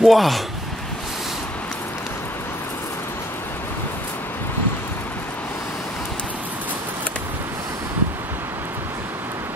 ¡Wow!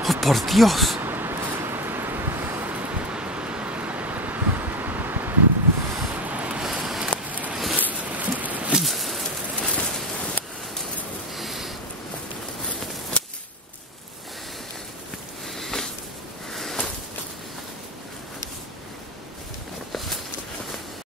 ¡Oh, por Dios!